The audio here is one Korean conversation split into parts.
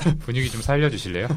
분위기 좀 살려주실래요?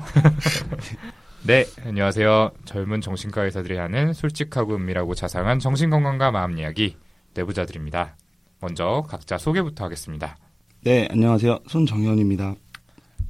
네, 안녕하세요. 젊은 정신과 의사들이 하는 솔직하고 은밀하고 자상한 정신건강과 마음 이야기 뇌부자들입니다. 먼저 각자 소개부터 하겠습니다. 네, 안녕하세요. 손정현입니다.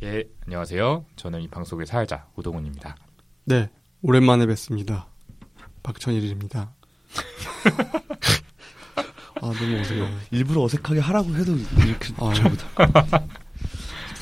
예, 안녕하세요. 저는 이 방송의 사회자 우동훈입니다. 네, 오랜만에 뵙습니다. 박천일입니다. 아, 너무 어색해. 일부러 어색하게 하라고 해도 이렇게 아, 잘못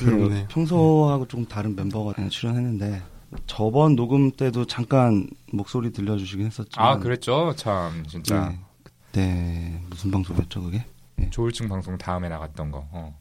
하. 그러네. 평소하고 조금 다른 멤버가 출연했는데 저번 녹음 때도 잠깐 목소리 들려주시긴 했었지만 아, 그랬죠. 참 진짜 네, 그때 무슨 방송이었죠 그게? 조울증 방송 다음에 나갔던 거. 어.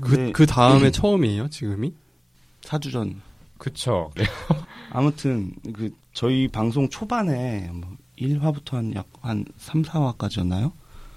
그, 네. 그 다음에 처음이에요, 지금이? 4주 전 그쵸. 아무튼 그 저희 방송 초반에 뭐 1화부터 한약한 3, 4화까지였나요?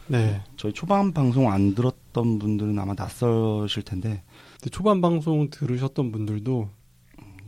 네. 저희 초반 방송 안 들었던 분들은 아마 낯설실 텐데 초반 방송 들으셨던 분들도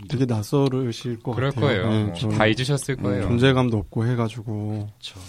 되게 낯설으실 것 그럴 같아요. 거예요. 네, 다 잊으셨을 거예요. 존재감도 없고 해가지고 저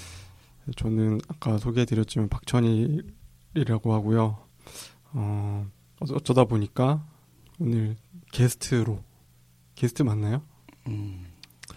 저는 아까 소개해드렸지만 박천일이라고 하고요. 어, 어쩌다 보니까 오늘 게스트로 게스트 맞나요? 음,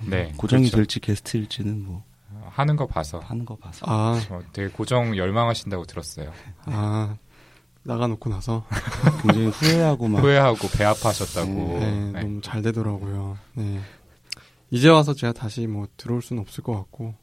네. 고정이 그렇죠. 될지 게스트일지는 뭐 하는 거 봐서 하는 거 봐서 아, 어, 되게 고정 열망하신다고 들었어요. 아 나가놓고 나서 굉장히 후회하고 막 후회하고 배 아파하셨다고. 네, 네. 너무 잘 되더라고요. 네. 이제 와서 제가 다시 뭐 들어올 수는 없을 것 같고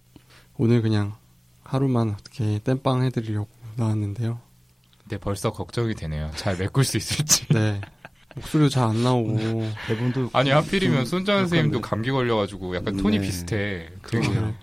오늘 그냥 하루만 어떻게 땜빵 해드리려고 나왔는데요. 근데 벌써 걱정이 되네요. 잘 메꿀 수 있을지. 네. 목소리도 잘 안 나오고 대본도 아니 하필이면 좀 손정현 선생님도 감기 걸려가지고 약간 톤이 네. 비슷해. 되게 그러게요.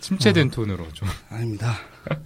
침체된 톤으로 좀. 아닙니다.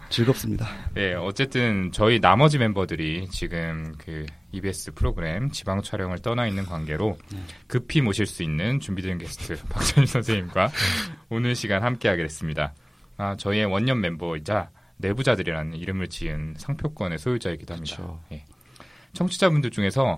즐겁습니다. 예, 어쨌든 저희 나머지 멤버들이 지금 그 EBS 프로그램 지방 촬영을 떠나 있는 관계로 급히 모실 수 있는 준비된 게스트 박찬희 선생님과 오늘 시간 함께하게 됐습니다. 아, 저희의 원년 멤버이자 내부자들이라는 이름을 지은 상표권의 소유자이기도 합니다. 그렇죠. 예. 청취자분들 중에서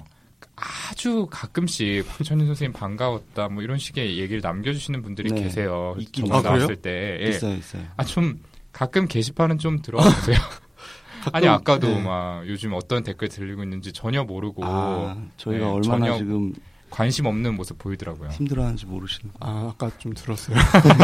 아주 가끔씩 박찬희 선생님 반가웠다 뭐 이런 식의 얘기를 남겨주시는 분들이 네. 계세요. 있긴 있어요. 나왔을 때. 예. 있어요, 있어요. 아, 좀, 가끔 게시판은 좀 들어가 보세요. 아니, 아까도 네. 막 요즘 어떤 댓글 들리고 있는지 전혀 모르고 아, 저희가 네, 얼마나 전혀 지금 관심 없는 모습 보이더라고요. 힘들어하는지 모르시는. 아 아까 좀 들었어요.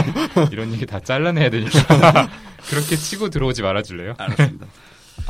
이런 얘기 다 잘라내야 되니까. 그렇게 치고 들어오지 말아줄래요? 알았습니다.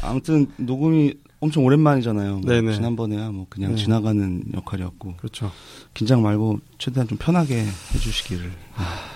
아무튼 녹음이 엄청 오랜만이잖아요. 뭐 네네. 지난번에야 뭐 그냥 네. 지나가는 역할이었고 그렇죠. 긴장 말고 최대한 좀 편하게 해주시기를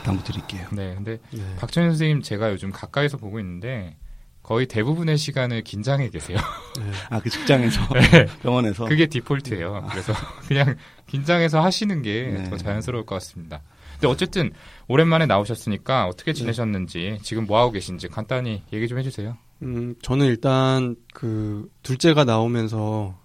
당부드릴게요. 네, 근데 네. 박찬현 선생님 제가 요즘 가까이서 보고 있는데 거의 대부분의 시간을 긴장해 계세요. 네. 아 그 직장에서 네. 병원에서 그게 디폴트예요. 그래서 그냥 긴장해서 하시는 게 네. 더 자연스러울 것 같습니다. 근데 어쨌든 오랜만에 나오셨으니까 어떻게 지내셨는지 지금 뭐 하고 계신지 간단히 얘기 좀 해주세요. 음 저는 일단 그 둘째가 나오면서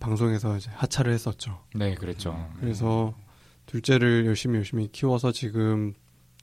방송에서 이제 하차를 했었죠. 네, 그랬죠. 그래서 둘째를 열심히 열심히 키워서 지금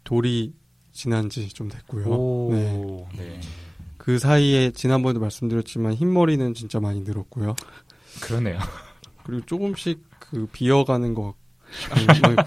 돌이 지난 지 좀 됐고요. 네. 오, 네. 그 사이에 지난번에도 말씀드렸지만 흰머리는 진짜 많이 늘었고요. 그러네요. 그리고 조금씩 그 비어가는 것뭐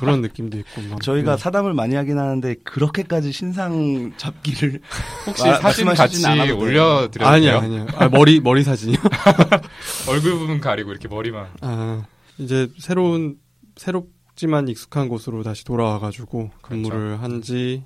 그런 느낌도 있고 막 저희가 그- 사담을 많이 하긴 하는데 그렇게까지 신상 잡기를 혹시 마- 사진 같이 아니야 돼요? 아니야 아, 머리 머리 사진이요? 얼굴 부분 가리고 이렇게 머리만. 아 이제 새로운 새롭지만 익숙한 곳으로 다시 돌아와가지고 근무를 한지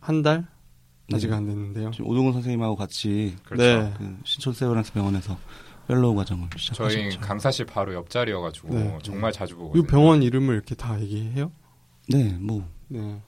한 달 아직 네. 안 됐는데요. 지금 오동훈 선생님하고 같이 그렇죠. 네. 그 신촌 세브란스 병원에서 fellow 과정을 저희 시작하셨죠. 강사실 바로 옆자리여가지고 네. 정말 자주 보고. 이 병원 이름을 이렇게 다 얘기해요? 네, 뭐 네.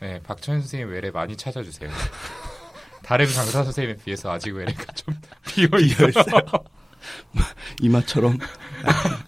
네, 박천현 선생님 외래 많이 찾아주세요. 다른 강사 선생님에 비해서 아직 외래가 좀 비어 있어요. 이마처럼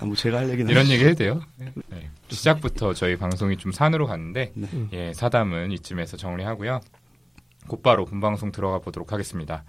아, 뭐 제가 할 얘기는 이런 얘기 해도 돼요? 네. 시작부터 저희 방송이 좀 산으로 갔는데 네. 음. 예, 사담은 이쯤에서 정리하고요. 곧바로 본방송 들어가 보도록 하겠습니다.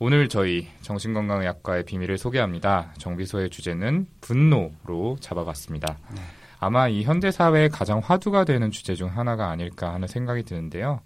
오늘 저희 정신건강의학과의 비밀을 소개합니다. 정비소의 주제는 분노로 잡아봤습니다. 네. 아마 이 현대 사회에 가장 화두가 되는 주제 중 하나가 아닐까 하는 생각이 드는데요.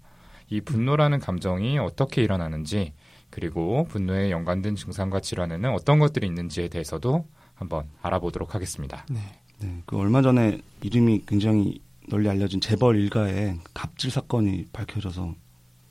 이 분노라는 감정이 어떻게 일어나는지 그리고 분노에 연관된 증상과 질환에는 어떤 것들이 있는지에 대해서도 한번 알아보도록 하겠습니다. 네. 네, 그 얼마 전에 이름이 굉장히 널리 알려진 재벌 일가의 갑질 사건이 밝혀져서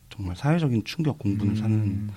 정말 사회적인 충격 공분을 사는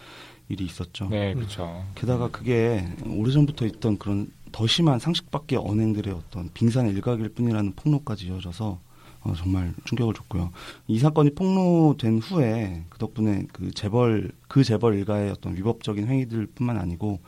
일이 있었죠. 음. 네, 그렇죠. 게다가 그게 오래전부터 있던 그런 더 심한 상식 밖의 언행들의 어떤 빙산 일각일 뿐이라는 폭로까지 이어져서 어, 정말 충격을 줬고요. 이 사건이 폭로된 후에 그 덕분에 그 재벌 그 재벌 일가의 어떤 위법적인 행위들뿐만 아니고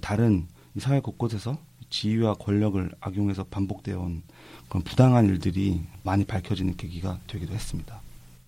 다른 이 사회 곳곳에서 지위와 권력을 악용해서 반복되어 온 그런 부당한 일들이 많이 밝혀지는 계기가 되기도 했습니다.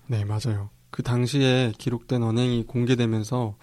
네, 맞아요. 그 당시에 기록된 언행이 공개되면서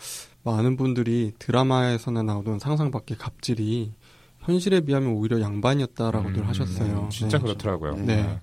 많은 분들이 드라마에서나 나오던 상상 밖의 갑질이 현실에 비하면 오히려 양반이었다라고들 음, 하셨어요. 진짜 네. 그렇더라고요. 네.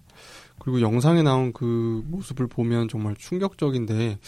그리고 영상에 나온 그 모습을 보면 정말 충격적인데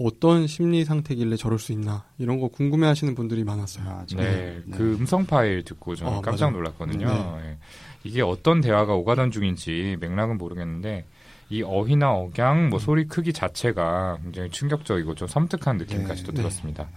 어떤 심리 상태길래 저럴 수 있나 이런 거 궁금해 하시는 분들이 많았어요. 아, 네, 네. 그 음성 파일 듣고 저는 어, 깜짝. 놀랐거든요. 네. 예. 이게 어떤 대화가 오가던 중인지 맥락은 모르겠는데 이 어휘나 억양, 뭐 소리 크기 자체가 굉장히 충격적이고 좀 섬뜩한 느낌까지도 네, 네. 들었습니다.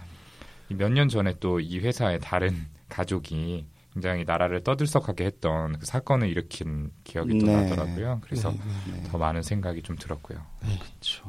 몇 년 전에 또 이 회사의 다른 가족이 굉장히 나라를 떠들썩하게 했던 그 사건을 일으킨 기억이 또 네. 나더라고요. 그래서 네, 네. 네. 더 많은 생각이 좀 들었고요. 그렇죠.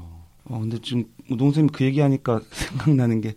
어, 근데 지금 우동 선생님 그 얘기하니까 생각나는 게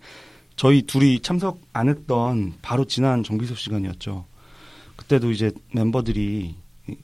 저희 둘이 참석 안 했던 바로 지난 정기소 시간이었죠. 그때도 이제 멤버들이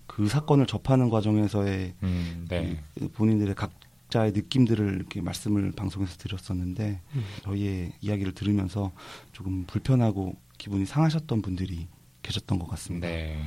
그 사건을 접하는 과정에서의 음, 네. 이 본인들의 각 자의 느낌들을 이렇게 말씀을 방송에서 드렸었는데 음. 저희의 이야기를 들으면서 조금 불편하고 기분이 상하셨던 분들이 계셨던 것 같습니다. 네.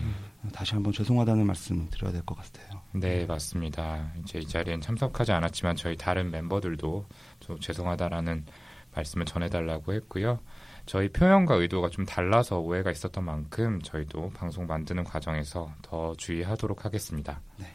다시 한번 죄송하다는 말씀을 드려야 될 것 같아요. 네, 맞습니다. 이제 이 자리엔 참석하지 않았지만 저희 다른 멤버들도 좀 죄송하다라는 말씀을 전해달라고 했고요. 저희 표현과 의도가 좀 달라서 오해가 있었던 만큼 저희도 방송 만드는 과정에서 더 주의하도록 하겠습니다. 네.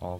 어,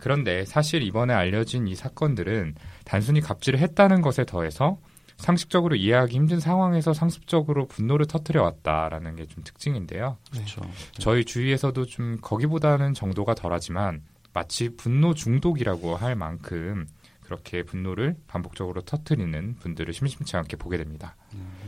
그런데 사실 이번에 알려진 이 사건들은 단순히 갑질을 했다는 것에 더해서 상식적으로 이해하기 힘든 상황에서 상습적으로 분노를 터뜨려 왔다라는 게 좀 특징인데요. 그렇죠. 저희 주위에서도 좀 거기보다는 정도가 덜하지만 마치 분노 중독이라고 할 만큼 그렇게 분노를 반복적으로 터뜨리는 분들을 심심치 않게 보게 됩니다.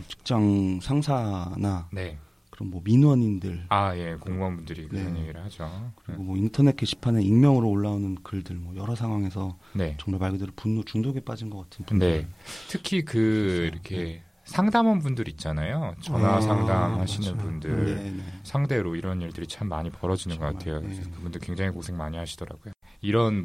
직장 상사나 네. 그런 뭐 민원인들 아, 예. 공무원분들이 그런 네. 얘기를 하죠. 그리고 뭐 인터넷 게시판에 익명으로 올라오는 글들 뭐 여러 상황에서 네. 정말 말 그대로 분노 중독에 빠진 것 같은 분들. 네. 특히 그 이렇게 상담원 분들 있잖아요. 전화 아, 상담하시는 맞아요. 분들 네, 네. 상대로 이런 일들이 참 많이 벌어지는 것 정말, 같아요. 네. 그래서 그분들 굉장히 고생 많이 하시더라고요. 이런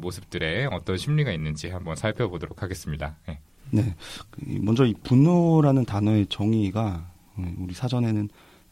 모습들에 어떤 심리가 있는지 한번 살펴보도록 하겠습니다. 네. 네. 그 먼저 이 분노라는 단어의 정의가 음, 우리 사전에는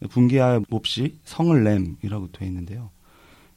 분개할 몹시 성을 냄이라고 되어 있는데요.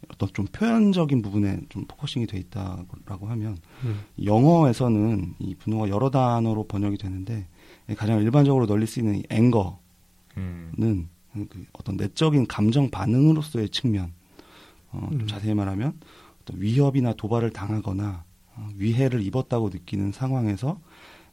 어떤 좀 표현적인 부분에 좀 focusing이 돼 있다고 하면 음. 영어에서는 이 분노가 여러 단어로 번역이 되는데 가장 일반적으로 널리 쓰이는 이 앵거는 음, 그 어떤 내적인 감정 반응으로서의 측면. 어, 좀 음. 자세히 말하면 어떤 위협이나 도발을 당하거나 어, 위해를 입었다고 느끼는 상황에서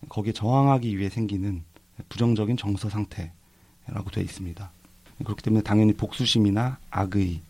거기에 저항하기 위해 생기는 부정적인 정서 상태라고 되어 있습니다. 그렇기 때문에 당연히 복수심이나 악의,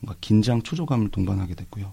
뭔가 긴장, 초조감을 동반하게 됐고요.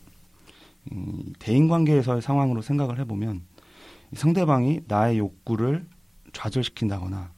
음, 대인관계에서의 상황으로 생각을 해보면 이 상대방이 나의 욕구를 좌절시킨다거나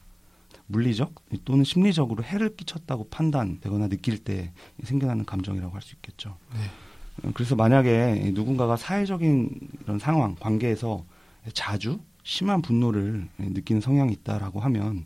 물리적 또는 심리적으로 해를 끼쳤다고 판단되거나 느낄 때 생겨나는 감정이라고 할 수 있겠죠. 네. 어, 그래서 만약에 누군가가 사회적인 이런 상황, 관계에서 자주 심한 분노를 느끼는 성향이 있다라고 하면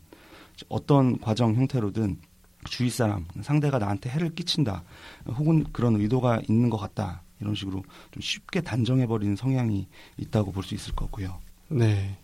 어떤 과정 형태로든 주위 사람, 상대가 나한테 해를 끼친다, 혹은 그런 의도가 있는 것 같다, 이런 식으로 좀 쉽게 단정해 버리는 성향이 있다고 볼 수 있을 거고요. 네.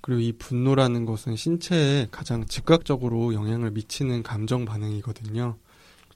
그리고 이 분노라는 것은 신체에 가장 즉각적으로 영향을 미치는 감정 반응이거든요.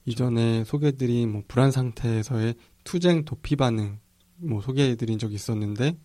이전에 소개해드린 뭐 불안 상태에서의 투쟁 도피 반응 뭐 소개해드린 적이 있었는데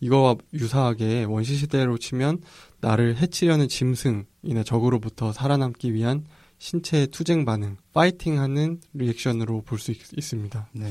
이거와 유사하게 원시 시대로 치면 나를 해치려는 짐승이나 적으로부터 살아남기 위한 신체의 투쟁 반응, 파이팅하는 리액션으로 볼 수 있습니다. 네.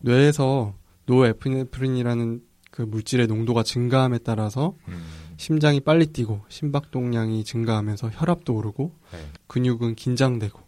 뇌에서 노에프네프린이라는 그 물질의 농도가 증가함에 따라서 음, 심장이 빨리 뛰고 심박동량이 증가하면서 혈압도 오르고 네. 근육은 긴장되고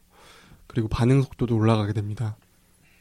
그리고 반응 속도도 올라가게 됩니다.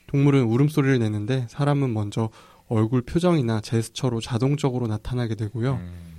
동물은 울음소리를 내는데 사람은 먼저 얼굴 표정이나 제스처로 자동적으로 나타나게 되고요. 음,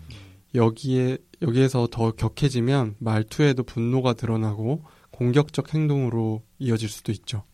여기에 여기에서 더 격해지면 말투에도 분노가 드러나고 공격적 행동으로 이어질 수도 있죠.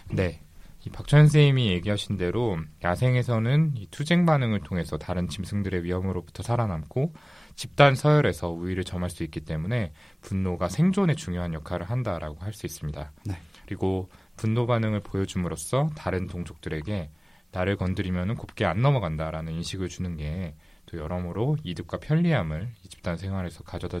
네. 이 박찬 선생님이 얘기하신 대로 야생에서는 이 투쟁 반응을 통해서 다른 짐승들의 위험으로부터 살아남고 집단 서열에서 우위를 점할 수 있기 때문에 분노가 생존에 중요한 역할을 한다라고 할 수 있습니다. 네. 그리고 분노 반응을 보여줌으로써 다른 동족들에게 나를 건드리면 곱게 안 넘어간다라는 인식을 주는 게 또 여러모로 이득과 편리함을 이 집단 생활에서 가져다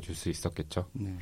줄 수 있었겠죠. 네.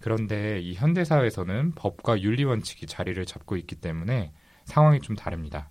그런데 이 현대 사회에서는 법과 윤리 원칙이 자리를 잡고 있기 때문에 상황이 좀 다릅니다.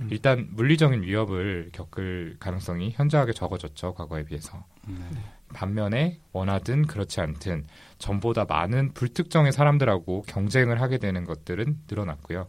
음. 일단 물리적인 위협을 겪을 가능성이 현저하게 적어졌죠 과거에 비해서. 네. 반면에 원하든 그렇지 않든 전보다 많은 불특정의 사람들하고 경쟁을 하게 되는 것들은 늘어났고요.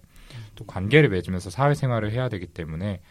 또 관계를 맺으면서 사회생활을 해야 되기 때문에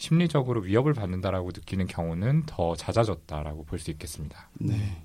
심리적으로 위협을 받는다라고 느끼는 경우는 더 잦아졌다라고 볼 수 있겠습니다. 네.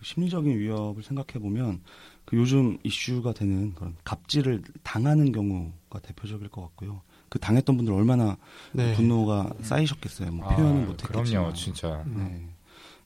심리적인 위협을 생각해 보면 그 요즘 이슈가 되는 그런 갑질을 당하는 경우가 대표적일 것 같고요. 그 당했던 분들 얼마나 네. 분노가 쌓이셨겠어요. 뭐 표현은 못했겠지만. 그럼요, 진짜. 네.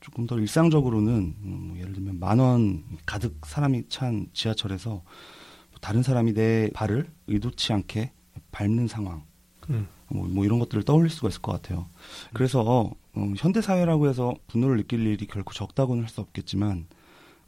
조금 더 일상적으로는 음, 뭐 예를 들면 만 원 가득 사람이 찬 지하철에서 뭐 다른 사람이 내 발을 의도치 않게 밟는 상황, 음. 뭐, 뭐 이런 것들을 떠올릴 수가 있을 것 같아요. 그래서 음, 현대 사회라고 해서 분노를 느낄 일이 결코 적다고는 할 수 없겠지만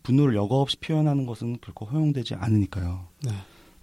분노를 여과 없이 표현하는 것은 결코 허용되지 않으니까요. 네.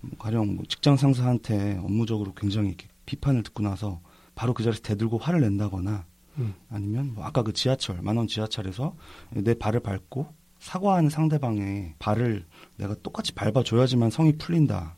뭐 가령 뭐 직장 상사한테 업무적으로 굉장히 이렇게 비판을 듣고 나서 바로 그 자리에서 대들고 화를 낸다거나 음. 아니면 뭐 아까 그 지하철 만원 지하철에서 내 발을 밟고 사과하는 상대방의 발을 내가 똑같이 밟아줘야지만 성이 풀린다라고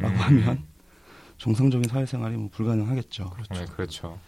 음. 하면 정상적인 사회생활이 뭐 불가능하겠죠. 네, 그렇죠.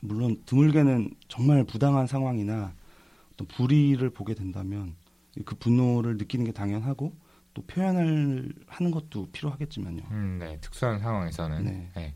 물론 드물게는 정말 부당한 상황이나 어떤 불의를 보게 된다면 그 분노를 느끼는 게 당연하고 또 표현을 하는 것도 필요하겠지만요. 음, 네, 특수한 상황에서는. 네. 네.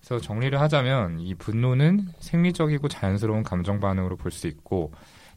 그래서 정리를 하자면 이 분노는 생리적이고 자연스러운 감정 반응으로 볼 수 있고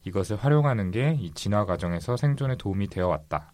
이것을 활용하는 게 이 진화 과정에서 생존에 도움이 되어 왔다.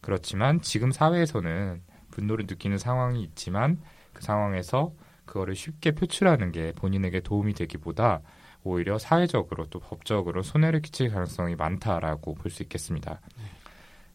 그렇지만 지금 사회에서는 분노를 느끼는 상황이 있지만 그 상황에서 그거를 쉽게 표출하는 게 본인에게 도움이 되기보다 오히려 사회적으로 또 법적으로 손해를 끼칠 가능성이 많다라고 볼 수 있겠습니다.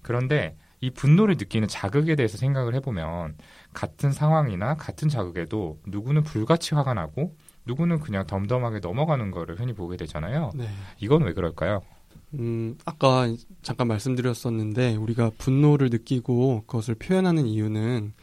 그런데 이 분노를 느끼는 자극에 대해서 생각을 해보면 같은 상황이나 같은 자극에도 누구는 불같이 화가 나고 누구는 그냥 덤덤하게 넘어가는 거를 흔히 보게 되잖아요. 네. 이건 왜 그럴까요? 음, 아까 잠깐 말씀드렸었는데 우리가 분노를 느끼고 그것을 표현하는 이유는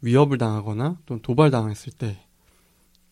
위협을 당하거나 또는 도발당했을 때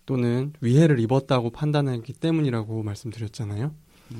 또는 위해를 입었다고 판단하기 때문이라고 말씀드렸잖아요. 네.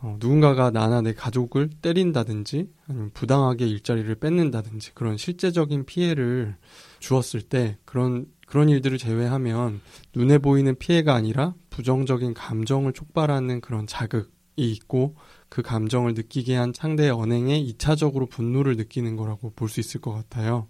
어, 누군가가 나나 내 가족을 때린다든지 아니면 부당하게 일자리를 뺏는다든지 그런 실제적인 피해를 주었을 때 그런 그런 일들을 제외하면 눈에 보이는 피해가 아니라 부정적인 감정을 촉발하는 그런 자극이 있고 그 감정을 느끼게 한 상대의 언행에 이차적으로 분노를 느끼는 거라고 볼 수 있을 것 같아요.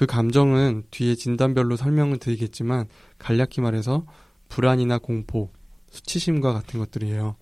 그 감정은 뒤에 진단별로 설명을 드리겠지만 간략히 말해서 불안이나 공포, 수치심과 같은 것들이에요.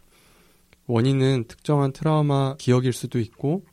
원인은 특정한 트라우마 기억일 수도 있고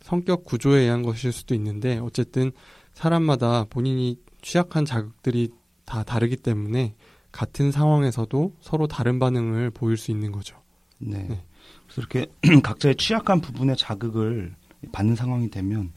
성격 구조에 의한 것일 수도 있는데 어쨌든 사람마다 본인이 취약한 자극들이 다 다르기 때문에 같은 상황에서도 서로 다른 반응을 보일 수 있는 거죠. 네. 네. 그래서 이렇게 각자의 취약한 부분의 자극을 받는 상황이 되면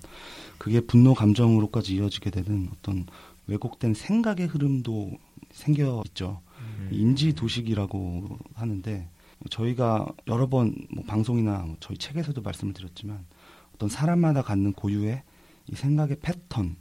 그게 분노 감정으로까지 이어지게 되는 어떤 왜곡된 생각의 흐름도 생겨 있죠. 인지 도식이라고 하는데 저희가 여러 번 뭐 방송이나 뭐 저희 책에서도 말씀을 드렸지만 어떤 사람마다 갖는 고유의 이 생각의 패턴,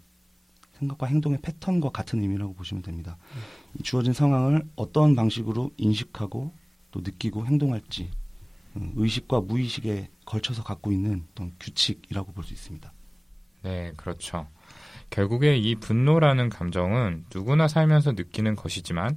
생각과 행동의 패턴과 같은 의미라고 보시면 됩니다. 이 주어진 상황을 어떤 방식으로 인식하고 또 느끼고 행동할지 음, 의식과 무의식에 걸쳐서 갖고 있는 어떤 규칙이라고 볼 수 있습니다. 네, 그렇죠. 결국에 이 분노라는 감정은 누구나 살면서 느끼는 것이지만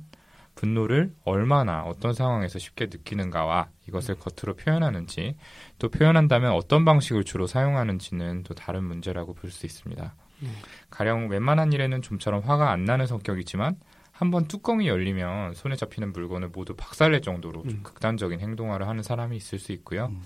분노를 얼마나 어떤 상황에서 쉽게 느끼는가와 이것을 겉으로 표현하는지 또 표현한다면 어떤 방식을 주로 사용하는지는 또 다른 문제라고 볼 수 있습니다. 네. 가령 웬만한 일에는 좀처럼 화가 안 나는 성격이지만 한번 뚜껑이 열리면 손에 잡히는 물건을 모두 박살낼 정도로 좀 음. 극단적인 행동화를 하는 사람이 있을 수 있고요. 음.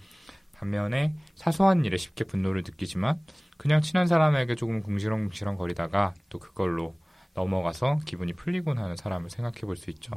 반면에 사소한 일에 쉽게 분노를 느끼지만 그냥 친한 사람에게 조금 궁시렁궁시렁 거리다가 또 그걸로 넘어가서 기분이 풀리곤 하는 사람을 생각해 볼 수 있죠.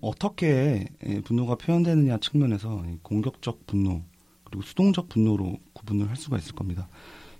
어떻게 예, 분노가 표현되느냐 측면에서 이 공격적 분노 그리고 수동적 분노로 구분을 할 수가 있을 겁니다.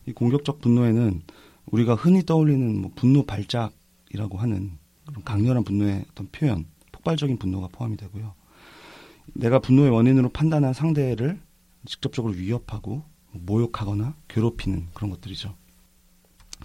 이 공격적 분노에는 우리가 흔히 떠올리는 뭐 분노 발작이라고 하는 강렬한 분노의 어떤 표현, 폭발적인 분노가 포함이 되고요. 내가 분노의 원인으로 판단한 상대를 직접적으로 위협하고 뭐 모욕하거나 괴롭히는 그런 것들이죠.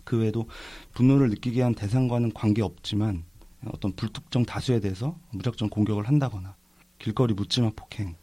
그 외에도 분노를 느끼게 한 대상과는 관계 없지만 어떤 불특정 다수에 대해서 무작정 공격을 한다거나 길거리 묻지마 폭행,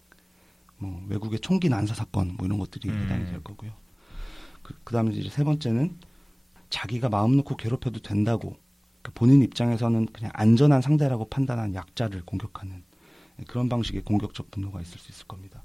뭐 외국의 총기 난사 사건 뭐 이런 것들이 음. 해당이 될 거고요. 그, 그다음에 이제 세 번째는 자기가 마음 놓고 괴롭혀도 된다고 그 본인 입장에서는 그냥 안전한 상대라고 판단한 약자를 공격하는 그런 방식의 공격적 분노가 있을 수 있을 겁니다.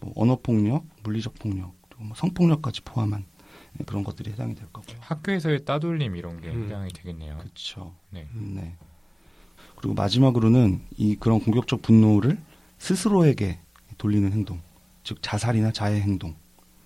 뭐 언어 폭력, 물리적 폭력, 그리고 뭐 성폭력까지 포함한 그런 것들이 해당이 될 거고요. 학교에서의 따돌림 이런 게 음. 해당이 되겠네요. 그렇죠. 네. 네. 그리고 마지막으로는 이 그런 공격적 분노를 스스로에게 돌리는 행동, 즉 자살이나 자해 행동.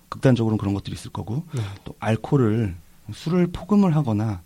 극단적으로는 그런 것들이 있을 거고 네. 또 알코올을 술을 포금을 하거나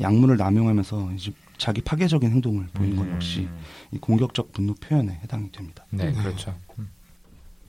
약물을 남용하면서 이제 자기 파괴적인 행동을 보이는 것 음. 역시 이 공격적 분노 표현에 해당이 됩니다. 네, 네. 그렇죠. 음.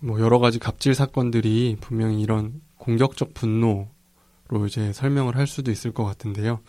뭐 여러 가지 갑질 사건들이 분명히 이런 공격적 분노로 이제 설명을 할 수도 있을 것 같은데요.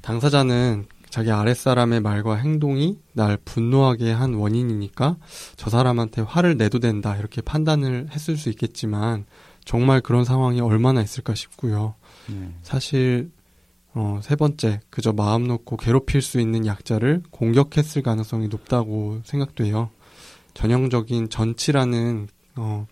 당사자는 자기 아랫사람의 말과 행동이 날 분노하게 한 원인이니까 저 사람한테 화를 내도 된다 이렇게 판단을 했을 수 있겠지만 정말 그런 상황이 얼마나 있을까 싶고요. 네. 사실 어, 세 번째 그저 마음 놓고 괴롭힐 수 있는 약자를 공격했을 가능성이 높다고 생각돼요. 전형적인 전치라는 어,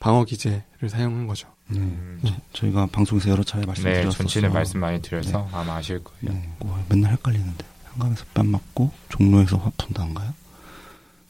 방어 기제를 사용한 거죠. 네. 음. 저희가 방송에서 여러 차례 네, 말씀드렸었어요. 전치는 말씀 많이 드려서 아마 아실 거예요. 네. 뭐 맨날 헷갈리는데 한강에서 뺨 맞고 종로에서 화 푼다인가요?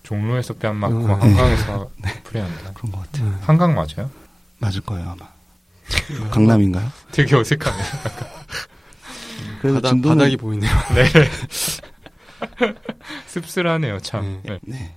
종로에서 뺨 맞고 음. 한강에서 풀이한다. 그런 것 같아요. 음. 한강 맞아요? 맞을 거예요 아마. 강남인가요? 되게 어색하네요. 그래서 바닥, 진도는 바닥이 보이네요. 씁쓸하네요, 참. 네.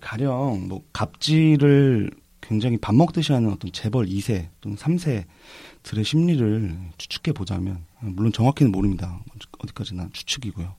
가령 뭐 갑질을 굉장히 밥 먹듯이 하는 어떤 재벌 2세 또는 3세들의 심리를 추측해 보자면 물론 정확히는 모릅니다. 어디까지나 추측이고요.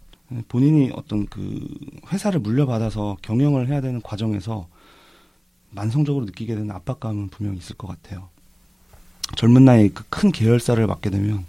본인이 어떤 그 회사를 물려받아서 경영을 해야 되는 과정에서 만성적으로 느끼게 되는 압박감은 분명히 있을 것 같아요. 젊은 나이에 그큰 계열사를 맡게 되면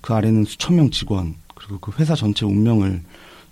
그 아래는 수천 명 직원 그리고 그 회사 전체 운명을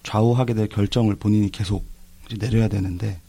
좌우하게 될 결정을 본인이 계속 내려야 되는데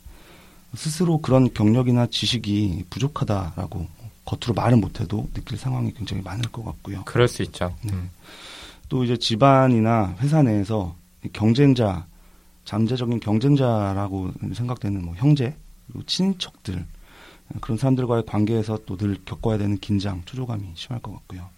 스스로 그런 경력이나 지식이 부족하다라고 겉으로 말은 못해도 느낄 상황이 굉장히 많을 것 같고요. 그럴 수 있죠. 네. 음. 또 이제 집안이나 회사 내에서 이 경쟁자, 잠재적인 경쟁자라고 생각되는 뭐 형제, 그리고 친인척들 그런 사람들과의 관계에서 또 늘 겪어야 되는 긴장, 초조감이 심할 것 같고요.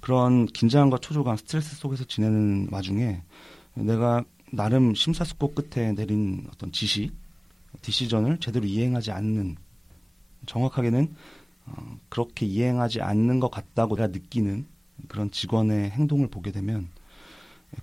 그런 긴장과 초조감, 스트레스 속에서 지내는 와중에 내가 나름 심사숙고 끝에 내린 어떤 지시, 디시전을 제대로 이행하지 않는 정확하게는 어, 그렇게 이행하지 않는 것 같다고 내가 느끼는 그런 직원의 행동을 보게 되면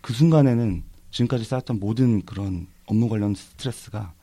그 순간에는 지금까지 쌓았던 모든 그런 업무 관련 스트레스가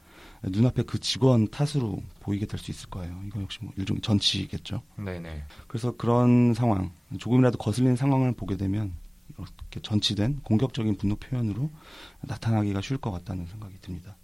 눈앞에 그 직원 탓으로 보이게 될 수 있을 거예요. 이거 역시 뭐 일종의 전치겠죠. 네네. 그래서 그런 상황, 조금이라도 거슬리는 상황을 보게 되면 이렇게 전치된 공격적인 분노 표현으로 나타나기가 쉬울 것 같다는 생각이 듭니다.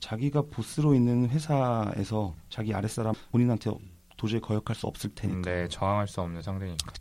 자기가 보스로 있는 회사에서 자기 아랫사람 본인한테 도저히 거역할 수 없을 테니까. 네, 저항할 수 없는 상대니까.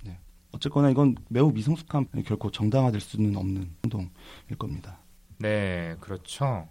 어쨌거나 이건 매우 미성숙한 결코 정당화될 수는 없는 행동일 겁니다. 네, 그렇죠.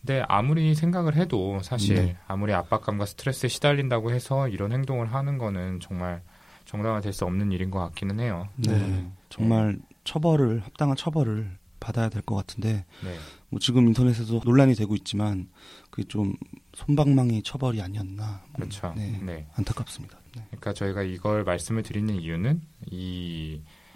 근데 아무리 생각을 해도 사실 네. 아무리 압박감과 스트레스에 시달린다고 해서 이런 행동을 하는 거는 정말 정당화될 수 없는 일인 것 같기는 해요. 네. 정말 처벌을 합당한 처벌을 받아야 될 것 같은데 네. 뭐 지금 인터넷에서 논란이 되고 있지만 그게 좀 손방망이 처벌이 아니었나 뭐, 그렇죠. 네, 네. 안타깝습니다. 네. 그러니까 저희가 이걸 말씀을 드리는 이유는 이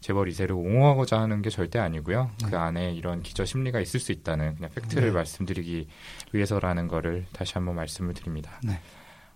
재벌 2세를 옹호하고자 하는 게 절대 아니고요. 네. 그 안에 이런 기저 심리가 있을 수 있다는 그냥 팩트를 네. 말씀드리기 위해서라는 거를 다시 한번 말씀을 드립니다. 네.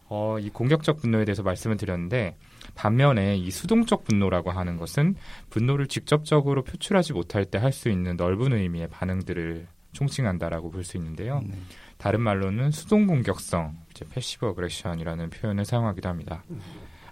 어, 이 공격적 분노에 대해서 말씀을 드렸는데 반면에 이 수동적 분노라고 하는 것은 분노를 직접적으로 표출하지 못할 때 할 수 있는 넓은 의미의 반응들을 총칭한다라고 볼 수 있는데요. 네. 다른 말로는 수동 공격성, 이제 passive aggression이라는 표현을 사용하기도 합니다.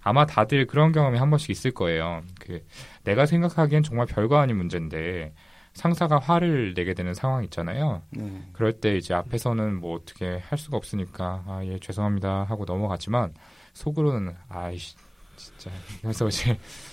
아마 다들 그런 경험이 한 번씩 있을 거예요. 그 내가 생각하기엔 정말 별거 아닌 문제인데 상사가 화를 내게 되는 상황 있잖아요. 네. 그럴 때 이제 앞에서는 뭐 어떻게 할 수가 없으니까 아 예 죄송합니다 하고 넘어가지만 속으로는 아이씨 진짜 그래서 이제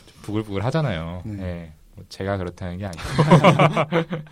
좀 부글부글 하잖아요. 네. 예. 뭐 제가 그렇다는 게 아니고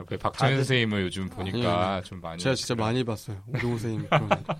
옆에 박정현 다들- 선생님을 요즘 보니까 아니요, 좀 많이 제가 진짜 많이 봤어요. 우동 선생님 그런 거.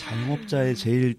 자영업자의 제일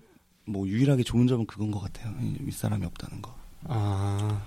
뭐 유일하게 좋은 점은 그건 것 같아요. 이 윗사람이 없다는 거. 아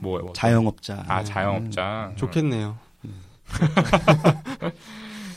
뭐, 뭐 자영업자. 아 자영업자 좋겠네요.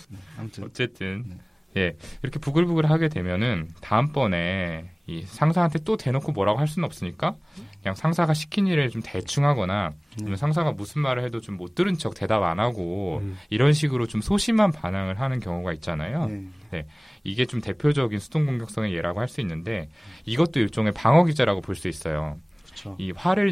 네, 아무튼 어쨌든 네. 예 이렇게 부글부글 하게 되면은 다음번에 이 상사한테 또 대놓고 뭐라고 할 수는 없으니까 그냥 상사가 시킨 일을 좀 대충 하거나 아니면 상사가 무슨 말을 해도 좀 못 들은 척 대답 안 하고 음. 이런 식으로 좀 소심한 반응을 하는 경우가 있잖아요. 네. 이게 좀 대표적인 수동 공격성의 예라고 할 수 있는데 이것도 일종의 방어 기제라고 볼 수 있어요. 그렇죠. 이 화를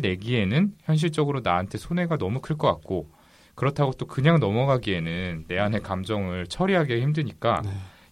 내기에는 현실적으로 나한테 손해가 너무 클 것 같고 그렇다고 또 그냥 넘어가기에는 내 안의 감정을 처리하기 힘드니까 네.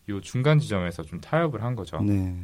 이 중간 지점에서 좀 타협을 한 거죠. 네.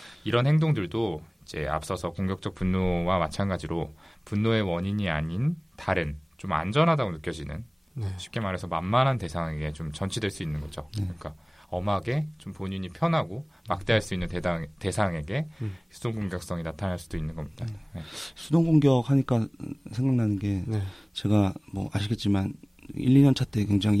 이런 행동들도 이제 앞서서 공격적 분노와 마찬가지로 분노의 원인이 아닌 다른 좀 안전하다고 느껴지는 네. 쉽게 말해서 만만한 대상에게 좀 전치될 수 있는 거죠. 네. 그러니까 엄하게 좀 본인이 편하고 막대할 수 있는 대상, 대상에게 음. 수동 공격성이 나타날 수도 있는 겁니다. 네. 수동 공격 하니까 생각나는 게 네. 제가 뭐 아시겠지만 1, 2년 차 때 굉장히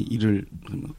일을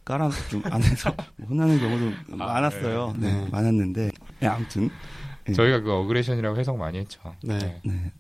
깔아 좀안 해서 혼나는 경우도 아, 많았어요. 네. 네. 많았는데 네, 아무튼 네. 저희가 그 어그레션이라고 해석 많이 했죠. 네. 네.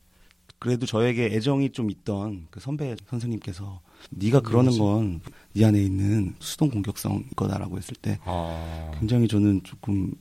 그래도 저에게 애정이 좀 있던 그 선배 선생님께서 네가 그러는 건 네 안에 있는 수동 공격성 거다라고 했을 때 아, 굉장히 저는 조금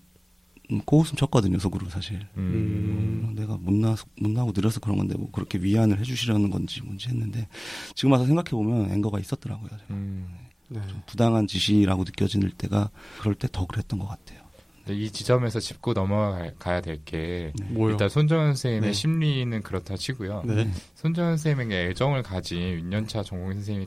음, 코웃음 쳤거든요 속으로 사실 음, 어, 내가 못나 못나고 느려서 그런 건데 뭐 그렇게 위안을 해주시려는 건지 뭔지 했는데 지금 와서 생각해 보면 앵거가 있었더라고요 음. 네. 부당한 지시라고 느껴질 때가 그럴 때 더 그랬던 것 같아요 이 지점에서 짚고 넘어가야 될게 네. 일단 손정현 선생님의 네. 심리는 그렇다 치고요. 네. 손정현 선생님에게 애정을 가진 윤년차 전공의 선생님이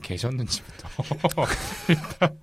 계셨는지부터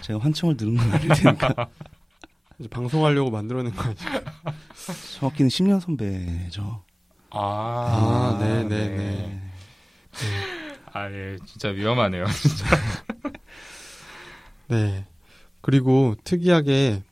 제가 환청을 들은 건 아닐 테니까 이제 방송하려고 만들어낸 거 아니에요? 정확히는 10년 선배죠 아, 네, 네, 네. 아, 예, 진짜 위험하네요. 네. 그리고 특이하게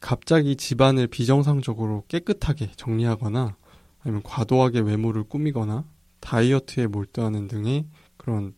갑자기 집안을 비정상적으로 깨끗하게 정리하거나 아니면 과도하게 외모를 꾸미거나 다이어트에 몰두하는 등의 그런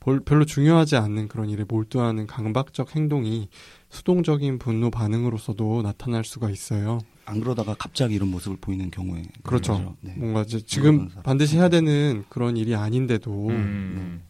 볼- 별로 중요하지 않는 그런 일에 몰두하는 강박적 행동이 수동적인 분노 반응으로서도 나타날 수가 있어요. 안 그러다가 갑자기 이런 모습을 보이는 경우에 그렇죠. 네. 뭔가 이제 지금. 반드시 해야 되는 그런 일이 아닌데도 음,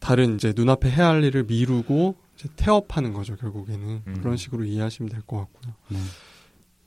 다른 이제 눈앞에 해야 할 일을 미루고 태업하는 거죠 결국에는 음. 그런 식으로 이해하시면 될 것 같고요. 네.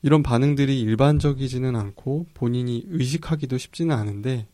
이런 반응들이 일반적이지는 않고 본인이 의식하기도 쉽지는 않은데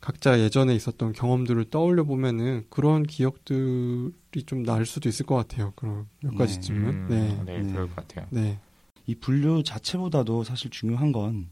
각자 예전에 있었던 경험들을 떠올려 보면은 그런 기억들이 좀 날 수도 있을 것 같아요. 그런 몇 네. 가지쯤은. 음, 네. 네, 네. 그럴 것 같아요. 네. 이 분류 자체보다도 사실 중요한 건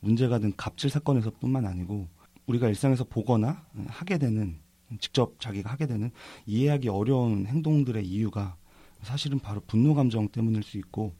문제가 된 갑질 사건에서뿐만 아니고 우리가 일상에서 보거나 하게 되는 직접 자기가 하게 되는 이해하기 어려운 행동들의 이유가 사실은 바로 분노 감정 때문일 수 있고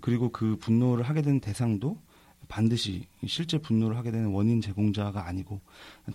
그리고 그 분노를 하게 되는 대상도 반드시 실제 분노를 하게 되는 원인 제공자가 아니고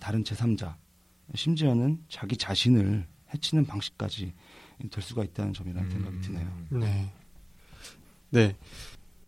다른 제3자 심지어는 자기 자신을 해치는 방식까지 될 수가 있다는 점이라는 생각이 드네요. 네. 네.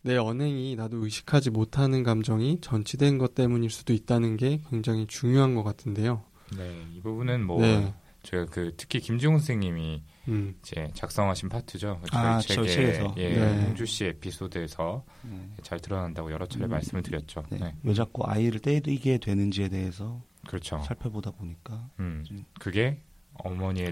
내 언행이 나도 의식하지 못하는 감정이 전치된 것 때문일 수도 있다는 게 굉장히 중요한 것 같은데요. 네, 이 부분은 뭐 네. 제가 그 특히 김지용 선생님이 음. 이제 작성하신 파트죠. 저희 아, 책에 저희 책에서. 예, 네. 홍주 씨 에피소드에서 네. 잘 드러난다고 여러 차례 음, 말씀을 드렸죠. 네. 네. 왜 자꾸 아이를 때리게 되는지에 대해서 그렇죠. 살펴보다 보니까 음, 음. 그게 어머니에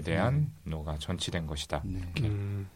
대한 노가 전치된 것이다. 네. 음.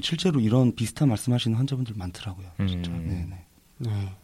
실제로 이런 비슷한 말씀하시는 환자분들 많더라고요. 진짜. 음. 네, 네. 네.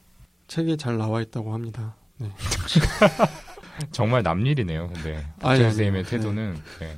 책에 잘 나와 있다고 합니다. 네. 정말 남일이네요. 근데 아니요. 선생님의 네. 태도는 네.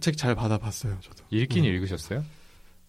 책 잘 받아봤어요, 저도. 읽긴 음. 읽으셨어요?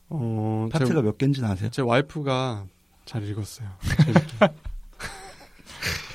어, 파트가 몇 개인지는 아세요? 제, 제 와이프가 잘 읽었어요.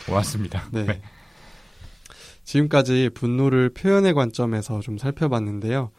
고맙습니다. 네. 네. 지금까지 분노를 표현의 관점에서 좀 살펴봤는데요.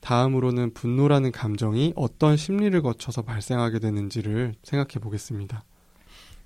다음으로는 분노라는 감정이 어떤 심리를 거쳐서 발생하게 되는지를 생각해 보겠습니다.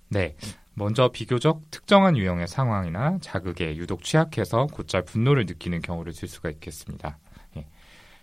네. 먼저 비교적 특정한 유형의 상황이나 자극에 유독 취약해서 곧잘 분노를 느끼는 경우를 들 수가 있겠습니다. 예.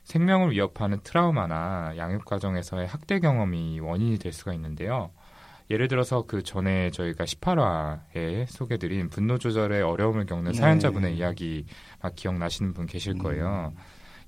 생명을 위협하는 트라우마나 양육 과정에서의 학대 경험이 원인이 될 수가 있는데요. 예를 들어서 그 전에 저희가 18화에 소개드린 분노 조절에 어려움을 겪는 네. 사연자분의 이야기 막 기억나시는 분 계실 음. 거예요. 음.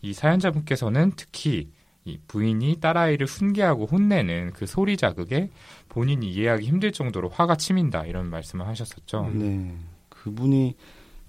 이 사연자분께서는 특히 이 부인이 딸아이를 훈계하고 혼내는 그 소리 자극에 본인이 이해하기 힘들 정도로 화가 치민다 이런 말씀을 하셨었죠. 네. 그분이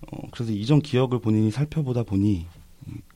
어, 그래서 이전 기억을 본인이 살펴보다 보니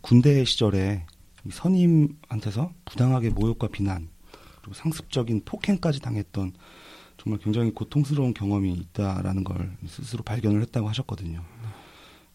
군대 시절에 선임한테서 부당하게 모욕과 비난 그리고 상습적인 폭행까지 당했던 정말 굉장히 고통스러운 경험이 있다라는 걸 스스로 발견을 했다고 하셨거든요.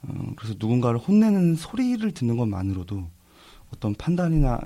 어, 그래서 누군가를 혼내는 소리를 듣는 것만으로도 어떤 판단이나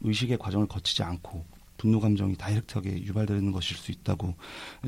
의식의 과정을 거치지 않고 분노 감정이 다이렉트하게 유발되는 것일 수 있다고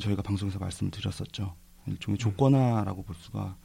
저희가 방송에서 말씀을 드렸었죠. 일종의 조건화라고 볼 수가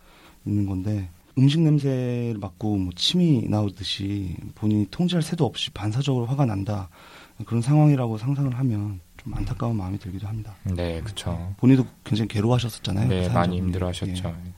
있는 건데 음식 냄새를 맡고 뭐 침이 나오듯이 본인이 통제할 새도 없이 반사적으로 화가 난다 그런 상황이라고 상상을 하면 좀 안타까운 마음이 들기도 합니다. 네, 그렇죠. 본인도 굉장히 괴로워하셨었잖아요. 네, 그 많이 힘들어하셨죠. 예.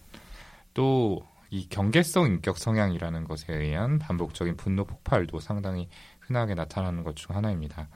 또이 경계성 인격 성향이라는 것에 의한 반복적인 분노 폭발도 상당히 흔하게 나타나는 것 중 하나입니다.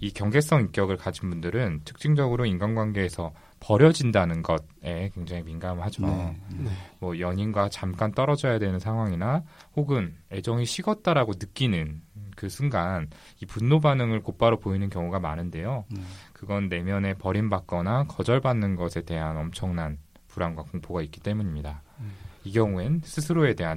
이 경계성 인격을 가진 분들은 특징적으로 인간관계에서 버려진다는 것에 굉장히 민감하죠. 네, 네. 뭐 연인과 잠깐 떨어져야 되는 상황이나 혹은 애정이 식었다라고 느끼는 그 순간 이 분노 반응을 곧바로 보이는 경우가 많은데요. 네. 그건 내면에 버림받거나 거절받는 것에 대한 엄청난 불안과 공포가 있기 때문입니다. 음. 이 경우엔 스스로에 대한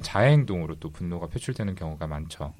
자해 행동으로 또 분노가 표출되는 경우가 많죠.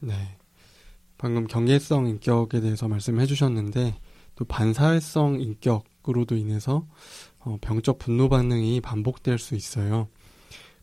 네. 네. 방금 경계성 인격에 대해서 말씀해 주셨는데 또 반사회성 인격으로도 인해서 어, 병적 분노 반응이 반복될 수 있어요.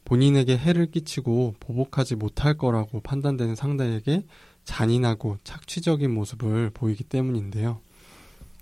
본인에게 해를 끼치고 보복하지 못할 거라고 판단되는 상대에게 잔인하고 착취적인 모습을 보이기 때문인데요.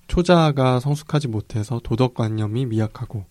초자가 성숙하지 못해서 도덕관념이 미약하고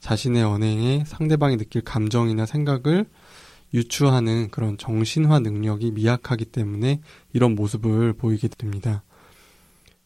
자신의 언행에 상대방이 느낄 감정이나 생각을 유추하는 그런 정신화 능력이 미약하기 때문에 이런 모습을 보이게 됩니다.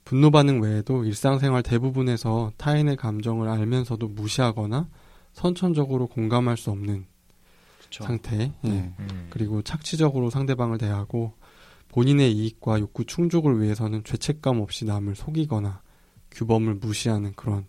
분노 반응 외에도 일상생활 대부분에서 타인의 감정을 알면서도 무시하거나 선천적으로 공감할 수 없는 그쵸. 상태, 예. 네. 음. 그리고 착취적으로 상대방을 대하고 본인의 이익과 욕구 충족을 위해서는 죄책감 없이 남을 속이거나 규범을 무시하는 그런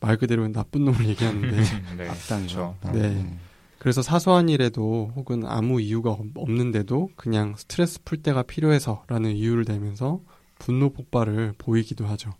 말 그대로 나쁜 놈을 얘기하는데 네, 악당이죠. 네. 네. 그래서 사소한 일에도 혹은 아무 이유가 없는데도 그냥 스트레스 풀 때가 필요해서라는 이유를 대면서 분노 폭발을 보이기도 하죠.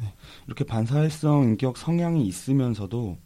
네. 이렇게 반사회성 인격 성향이 있으면서도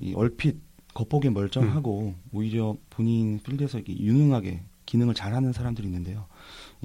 이 얼핏 겉보기 멀쩡하고 음. 오히려 본인 필드에서 이렇게 유능하게 기능을 잘하는 사람들이 있는데요.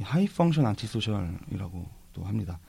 high function antisocial이라고 또 합니다.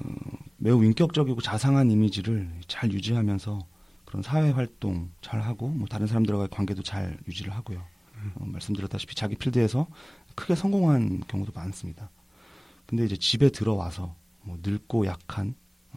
어, 매우 인격적이고 자상한 이미지를 잘 유지하면서 그런 사회 활동 잘 하고 뭐 다른 사람들과의 관계도 잘 유지를 하고요. 어, 말씀드렸다시피 자기 필드에서 크게 성공한 경우도 많습니다. 근데 이제 집에 들어와서 뭐 늙고 약한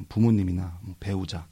부모님이나 뭐 배우자,